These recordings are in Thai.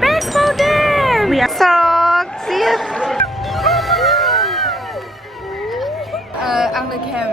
baseball game we are so serious Uh, on the cam.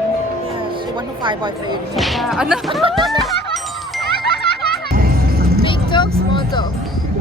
she want to find boyfriend Yeah, uh, no. Big dog, small dog.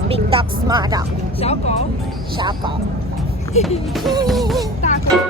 big dog small dog 小狗，小狗大狗。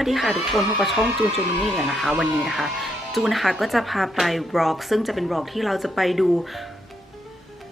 วัสดีค่ะทุกคนพบกับช่องจูนจูมินี่เนี่ยนะคะ วันนี้นะคะ จูนนะคะก็จะพาไปบล็อก ซึ่งจะเป็นบล็อกที่เราจะไปดู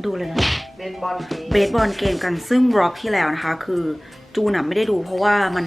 ดูเลยนะเบนบอลเกมเบสบอลเกมกันซึ่งบล็อกที่แล้วนะคะ คือจูนอะไม่ได้ดูเพราะว่ามัน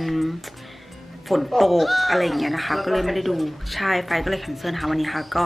ฝนตกอะไรอย่างเงี้ยนะคะ ก็เลยไม่ได้ดูใช่ไฟก็เลยแคนเซิลนะคะวันนี้ค่ะก็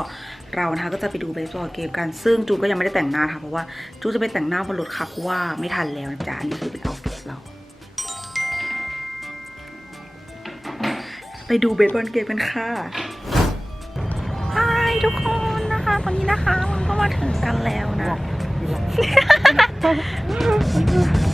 เรานะคะก็จะไปดูเบสบอลเกมกัน ซึ่งจูนก็ยังไม่ได้แต่งหน้าค่ะเพราะว่าจูนจะไปแต่งหน้าบนรถค่ะเพราะว่าไม่ทันแล้วนะจ๊ะอันนี้คือเป็นเอาท์ฟิตเรา ดูเบสบอลเกมกันค่ะฮายทุกคนนะคะ ตอนนี้นะคะมันก็มาถึงกันแล้วนะ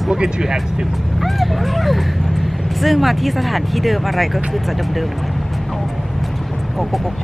We'll get you hats too. ซึ่งมาที่สถานที่เดิมอะไรก็คือจะเดิมๆโกโกโกโก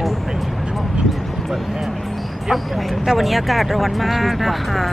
แต่วันนี้อากาศร้อนมากนะคะ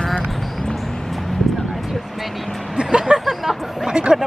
ไม่คน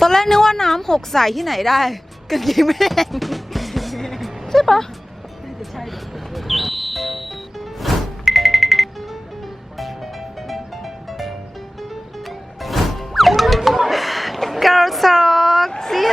ตอนแรกนึกว่าน้ำหกใส่ที่ไหนได้กันยิงไม่แห้งใช่ปะกาซอกเสีย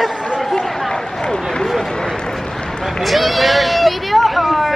Video or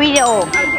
วิดีโอ okay. Video.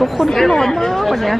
ทุกคนก็ร้อนมากกว่านี้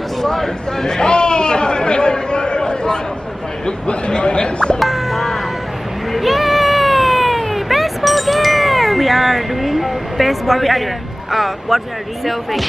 Yay! Baseball game! We are doing baseball. We are doing. Uh, what we are doing? Selfie.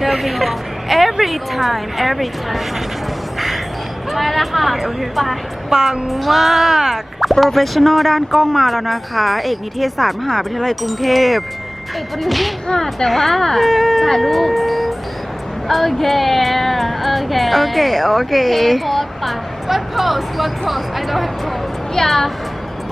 Selfie. Every time, every time. ไปแล้วค่ะไป ปังมาก Professional ด้านกล้องมาแล้วนะคะ เอกนิเทศศาสตร์มหาวิทยาลัยกรุงเทพเอกปริญญาค่ะ แต่ว่าถ่ายรูปโอเค โอเค โอเค โอเค โพสไป What pose? What pose? I don't have pose. อย่า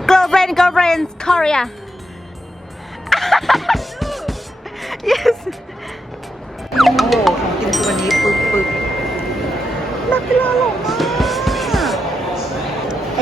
girlfriend girlfriend Korea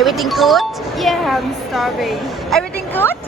everything good Yeah, I'm starving. everything good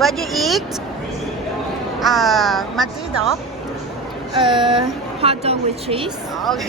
what you eat อ่ามาจิดอก Uh, hot dog with cheese. โอเค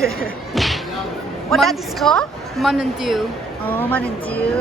what that is called Mountain Dew. อ๋อมันเป็นจิว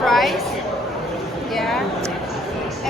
Fries. Yeah.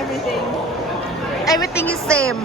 Everything. everything is same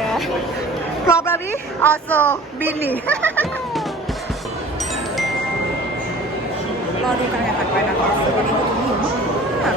Yeah. probably also Binny อดูการแข่งขันไปนะคะซึ่งวันนี้ก็หิวมาก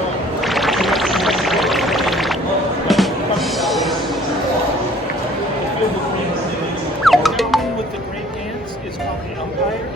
gentleman with the great hands is called an umpire.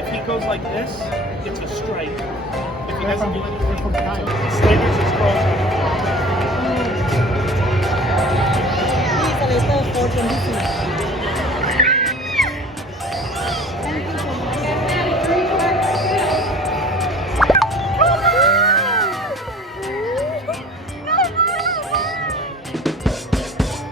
If he goes like this, it's a strike. If he doesn't do anything, Slaters is called. นี่สเลเตอร์โค้ชคนที่สี่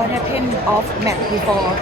what happened off match before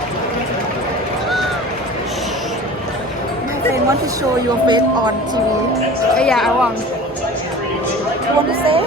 My friend want to show your face on TV Uh, yeah, I want. You want to say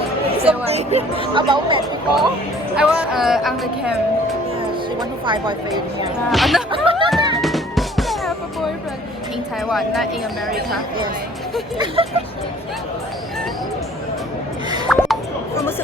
something about match before I want uh, on the cam. Yeah she want to find boyfriend Yeah. Uh, no. I have a boyfriend in Taiwan, not in America. Yes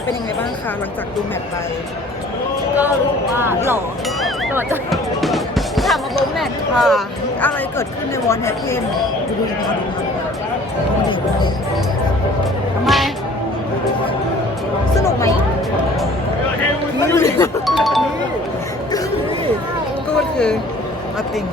เป็นยังไงบ้างคะหลังจากดูแมตช์ไปก็รู้สึกว่าหล่อหล่อจังถามมาโบแมทค่ะ อะไรเกิดขึ้นในวอนแฮปเพนดูดูยังไงดูยังไงดูดิดูดิทำไม สนุกไหมก็คือ nothing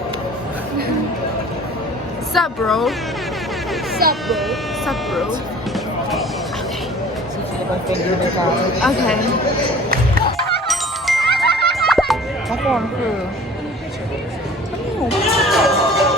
Sup, bro? Sup, bro? Sup, bro? โอเคข้าวโพดคือไม่รู้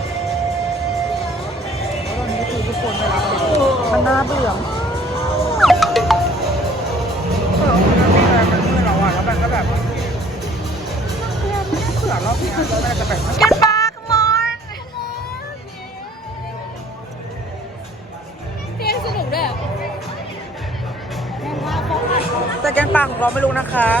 แต่แกนปากของเราไม่รู้นะคะ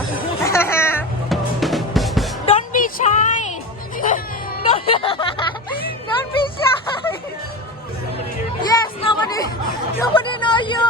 Don't be shy Don't Don't be shy Yes nobody nobody know you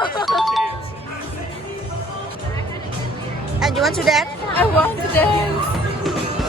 And you want to dance I want to dance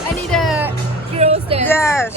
I need a girls dance Yes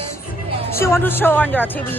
She want to show on your TV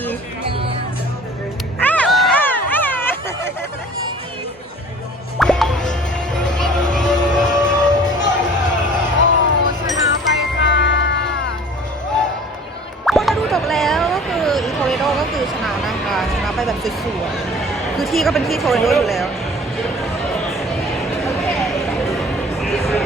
รโดก็คือชนะนะคะ ชนะไปแบบสวยๆคือที่ก็เป็นที่โทเรโดอยู่แล้ว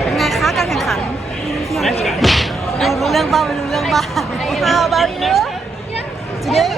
เป็นไงคะการแข่งขัน Next guy. ดูรู้เรื่องบ้างไม่รู้เรื่องบ้าง How about you today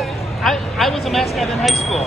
I, I was a mascot in high school.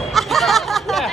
yeah.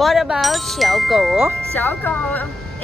What about 小狗小狗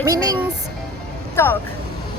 meaning dog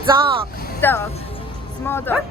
dog dog small dog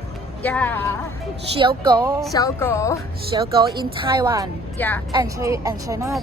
Yeah. She'll go. She'll go. She'll go in Taiwan. Yeah. And she and China.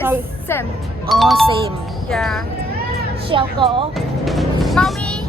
How? Same. Oh, same. Yeah. She'll go. Mommy.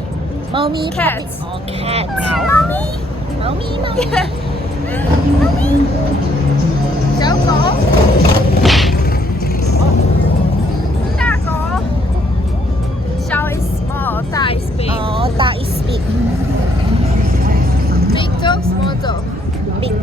Mommy. Cat. puppy- Oh, cat. Mommy.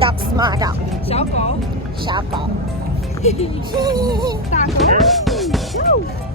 dog smart dog 小狗小狗大狗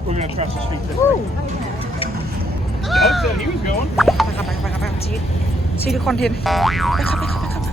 We're gonna cross the street this way. Oh, so he was going. ไปครับไปครับไปครับไปครับชีสชีสคอนเทนต์ไปครับไปครับไปครับ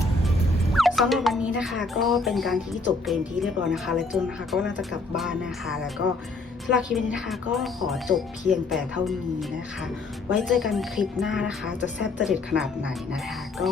สำหรับวันนี้นะคะก็เป็นการที่จบเกมที่เรียบร้อยนะคะ และจุนนะคะก็กำลังจะกลับบ้านนะคะ แล้วก็ส ำหรับคลิปนี้นะคะ ก็ขอจบเพียงแต่เท่านี้นะคะ ไว้เจอกันคลิปหน้านะคะ จะแซ่บจะเด็ดขนาดไหนนะคะ ก็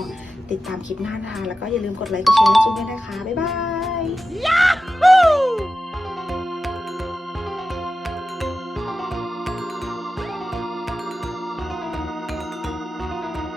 ติดตามคลิปหน้านะคะ แล้วก็อย่าลืมกดไลค์กดแชร์ให้จุนด้วยนะคะ บ๊ายบาย